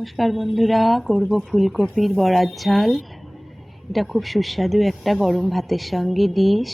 নমস্কার বন্ধুরা, করব ফুলকপির বড়ার ঝাল। এটা খুব সুস্বাদু একটা গরম ভাতের সঙ্গে ডিশ।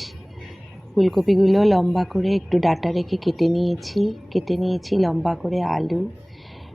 ফুলকপিগুলো লম্বা করে একটু ডাটা রেখে কেটে নিয়েছি। কেটে নিয়েছি লম্বা করে আলু,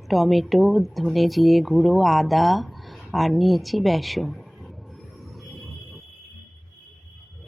টমেটো, ধনে জিরে গুঁড়ো, আদা, আর নিয়েছি বেসন।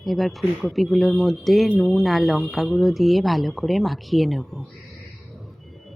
এবার ফুলকপিগুলোর মধ্যে নুন আর লঙ্কা গুঁড়ো দিয়ে ভালো করে মাখিয়ে নেব।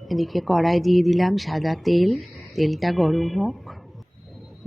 এদিকে কড়াই দিয়ে দিলাম সাদা তেল। তেলটা গরম হোক।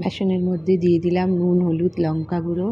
বেসনের মধ্যে দিয়ে দিলাম নুন, হলুদ, লঙ্কা গুঁড়ো।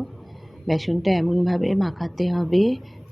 বেসনটা এমনভাবে মাখাতে হবে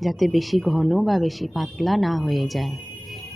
যাতে বেশি ঘন বা বেশি পাতলা না হয়ে যায়।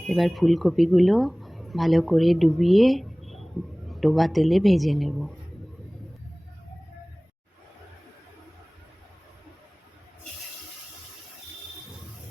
এবার ফুলকপিগুলো ভালো করে ডুবিয়ে ডোবা তেলে ভেজে নেব।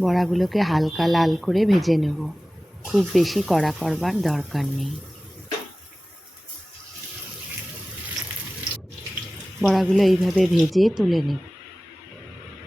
বড়াগুলোকে হালকা লাল করে ভেজে নেব। খুব বেশি কড়া করবার দরকার নেই। বড়াগুলো এইভাবে ভেজে তুলে নেব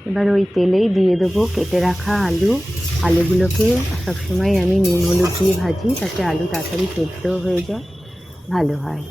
এবার ওই তেলেই দিয়ে দেবো কেটে রাখা আলু। আলুগুলোকে সবসময় আমি নুন হলুদ দিয়ে ভাজি, তাতে আলু তাড়াতাড়ি সেদ্ধ হয়ে যায়, ভালো হয়।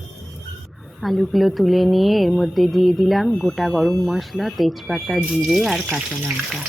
আলুগুলো তুলে নিয়ে এর মধ্যে দিয়ে দিলাম গোটা গরম মশলা, তেজপাতা, জিরে আর কাঁচা লঙ্কা।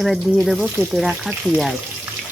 এবার দিয়ে দেবো কেটে রাখা পেঁয়াজ।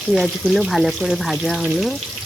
পেঁয়াজগুলো ভালো করে ভাজা হলে,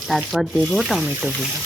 তারপর দেবো টমেটোগুলো।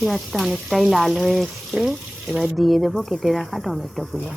পেঁয়াজটা অনেকটাই লাল হয়ে এসছে। এবার দিয়ে দেবো কেটে রাখা টমেটোগুলো।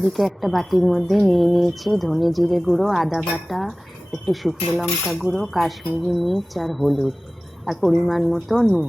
দিকে একটা বাটির মধ্যে নিয়ে নিয়েছি ধনে জিরে গুঁড়ো, আদা বাটা, একটু শুকনো লঙ্কা গুঁড়ো, কাশ্মীরি মির্চ আর হলুদ আর পরিমাণ মতো নুন।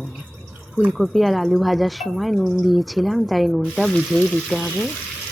ফুলকপি আর আলু ভাজার সময় নুন দিয়েছিলাম, তাই নুনটা বুঝেই দিতে হবে।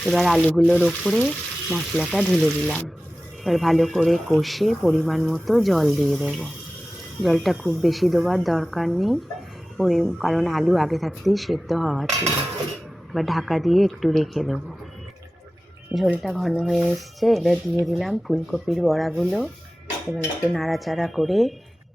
এবার আলুগুলোর ওপরে মশলাটা ঢেলে দিলাম। এবার ভালো করে কষে পরিমাণ মতো জল দিয়ে দেবো। জলটা খুব বেশি দেওয়ার দরকার নেই। পরি কারণ আলু আগে থাকতেই সেদ্ধ হওয়া ছিল। এবার ঢাকা দিয়ে একটু রেখে দেবো। ঝোলটা ঘন হয়ে এসছে, এবার দিয়ে দিলাম ফুলকপির বড়াগুলো। এবার একটু নাড়াচাড়া করে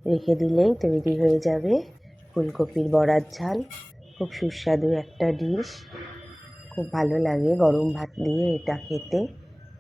রেখে দিলেই তৈরি হয়ে যাবে ফুলকপির বড়ার ঝাল। খুব সুস্বাদু একটা ডিশ। খুব ভালো লাগে গরম ভাত দিয়ে এটা খেতে।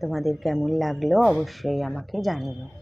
তোমাদের কেমন লাগল অবশ্যই আমাকে জানিও।